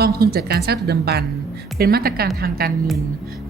กองทุนจัดการสร้างดึกดำบรรพ์เป็นมาตรการทางการเงิน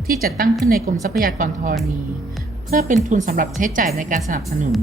ที่จัดตั้งขึ้นในกรมทรัพยากรธรณี เพื่อเป็นทุนสำหรับใช้จ่ายในการสนับสนุน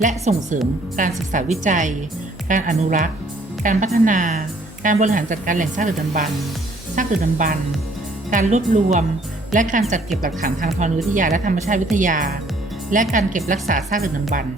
และส่งเสริมการศึกษาวิจัย การอนุรักษ์ การพัฒนา การบริหารจัดการแหล่งซากดึกดำบรรพ์ซากดึกดำบรรพ์การรวบรวม และการจัดเก็บหลักฐานทางธรณีวิทยาและธรรมชาติวิทยา และการเก็บรักษาซากดึกดำบรรพ์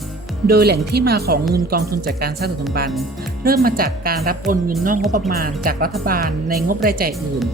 โดยแหล่งที่มาของเงินกองทุนจัดการซากดึกดำบรรพ์เริ่มมาจากการรับโอนเงินนอกงบประมาณจากรัฐบาลในงบรายจ่ายอื่น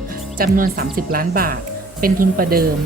จำนวน 30 ล้านบาท เป็นทุนประเดิม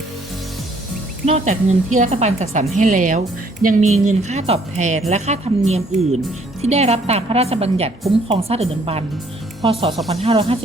นอกจากเงินที่รัฐบาลจัดสรรให้แล้ว ยังมีเงินค่าตอบแทนและค่าธรรมเนียมอื่น ที่ได้รับตามพระราชบัญญัติคุ้มครองซากดึกดำบรรพ์พศ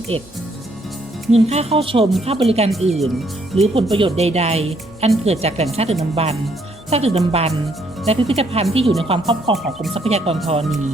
2551เงินค่าเข้าชมค่าบริการอื่น หรือผลประโยชน์ใด ๆ อันเกิดจากแหล่งชาติดึกดำบรรพ์ซากดึกดำบรรพ์ และพิพิธภัณฑ์ที่อยู่ในความครอบครองของกรมทรัพยากรธรณี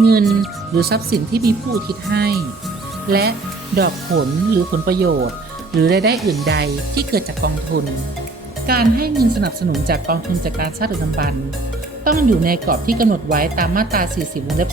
เงินหรือทรัพย์สินที่มีผู้อุทิศให้ และดอกผลหรือผลประโยชน์ หรือรายได้อื่นใดที่เกิดจากกองทุน การให้เงินสนับสนุนจากกองทุนจากการชาติดึกำบรรพ์ต้องอยู่ในกรอบที่กำหนดไว้ตามมาตรา 40 วงเล็บ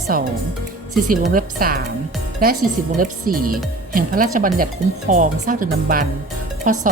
2 40 วงเล็บ 3 และ 40 วงเล็บ 4 แห่งพระราชบัญญัติคุ้มครองซากดึกดำบรรพ์พศ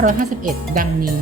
2551 ดังนี้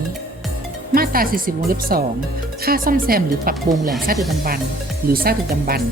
มาตรา 40 วงเล็บ 2 ค่าซ่อมแซมหรือปรับปรุงแหล่งซากดึกดำบรรพ์หรือซากดึกดำบรรพ์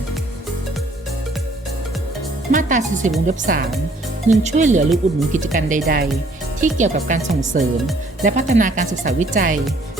มาตรา 40 วงเล็บ 3 เงินช่วยเหลือหรืออุดหนุนกิจการใด ๆ ที่เกี่ยวกับการส่งเสริม และพัฒนาการศึกษาวิจัย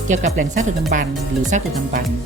เกี่ยวกับแหล่งซากดึกดำบรรพ์หรือซากดึกดำบรรพ์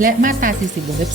และมาตรา 40 วงเล็บ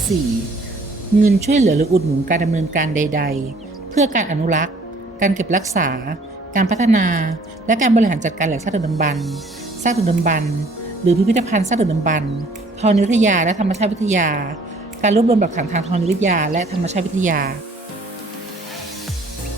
4 เงินช่วยเหลือหรืออุดหนุนการดำเนินการใด ๆ เพื่อการอนุรักษ์ การเก็บรักษา การพัฒนา และการบริหารจัดการแหล่งซากดึกดำบรรพ์ ซากดึกดำบรรพ์หรือพิพิธภัณฑ์ซากดึกดำบรรพ์ธรณีวิทยาและธรรมชาติวิทยา การรวบรวมหลักฐานทางธรณีวิทยา และธรรมชาติวิทยา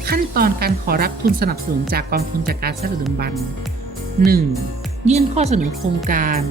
ขั้นตอนการขอรับทุนสนับสนุนจากกองทุนจากการสร้างดึกดำบรรพ์ 1. ยื่นข้อเสนอโครงการ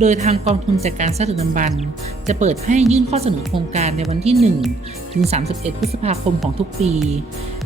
โดยทางกองทุนจากการสร้างดึกดำบรรพ์จะเปิดให้ยื่นข้อเสนอโครงการในวันที่ 1 ถึง 31 พฤษภาคมของทุกปี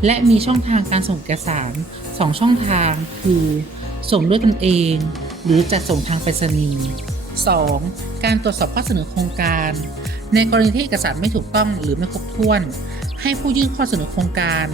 และมีช่องทางการส่งเอกสาร 2 ช่องทางคือ ส่งด้วยกันเอง หรือจัดส่งทางไปรษณีย์ 2. การตรวจสอบข้อเสนอโครงการ ในกรณีที่เอกสารไม่ถูกต้องหรือไม่ครบถ้วน ให้ผู้ยื่นข้อเสนอโครงการ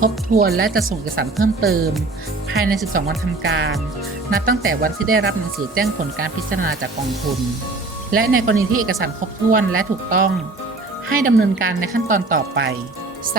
ทบทวนและจะส่งเอกสารเพิ่มเติม ภายใน 12 วันทำการ นับตั้งแต่วันที่ได้รับหนังสือแจ้งผลการพิจารณาจากกองทุน และในกรณีที่เอกสารครบถ้วนและถูกต้อง ให้ดำเนินการในขั้นตอนต่อไป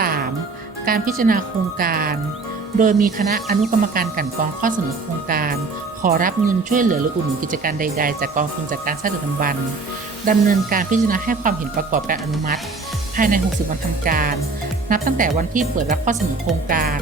3. การพิจารณาโครงการ โดยมีคณะอนุกรรมการกันกองข้อเสนอโครงการ ขอรับเงินช่วยเหลือหรืออุดหนุนกิจการใด ๆ จากกองทุนจากการสร้างดึกดำบรรดำเนินการพิจารณาให้ความเห็นประกอบการอนุมัติ ภายใน 60 วันทำการ นับตั้งแต่วันที่เปิดรับข้อเสนอโครงการ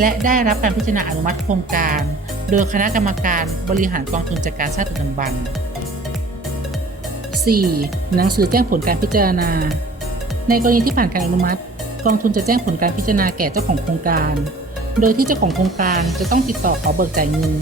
และได้รับการพิจารณาอนุมัติโครงการ โดยคณะกรรมการบริหารกองทุนจากการสร้างดึกดำบรร 4. หนังสือแจ้งผลการพิจารณา ในกรณีที่ผ่านการอนุมัติ กองทุนจะแจ้งผลการพิจารณาแก่เจ้าของโครงการ โดยที่เจ้าของโครงการจะต้องติดต่อขอเบิกจ่ายเงิน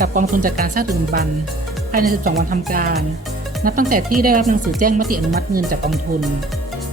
กับกองทุนจากการสร้างดึกดำบรรพ์ภายใน 12 วันทำการ นับตั้งแต่ที่ได้รับหนังสือแจ้งมติอนุมัติเงินจากกองทุน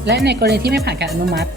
และในกรณีที่ไม่ผ่านการอนุมัติ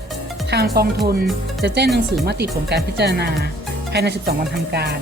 ทางกองทุนจะแจ้งหนังสือมติผลการพิจารณา ภายใน 12 วันทำการ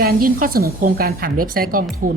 การยื่นข้อเสนอโครงการผ่านเว็บไซต์กองทุน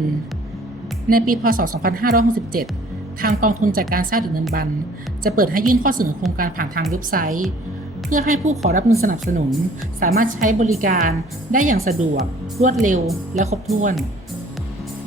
ในปีพศ 2567 ทางกองทุนจากการสร้างดึกดำบรรพ์จะเปิดให้ยื่นข้อเสนอโครงการผ่านทางเว็บไซต์ เพื่อให้ผู้ขอรับเงินสนับสนุน สามารถใช้บริการได้อย่างสะดวก รวดเร็ว และครบถ้วน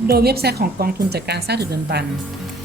โดยเว็บไซต์ของกองทุนจากการสร้างดึกดำบรรพ์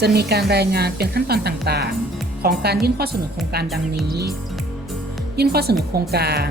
จะมีการรายงานเป็นขั้นตอนต่างๆ ของการยื่นข้อเสนอโครงการดังนี้ ยื่นข้อเสนอโครงการ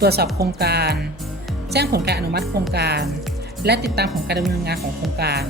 ตรวจสอบโครงการ แจ้งผลการอนุมัติโครงการ และติดตามผลการดำเนินงานของโครงการ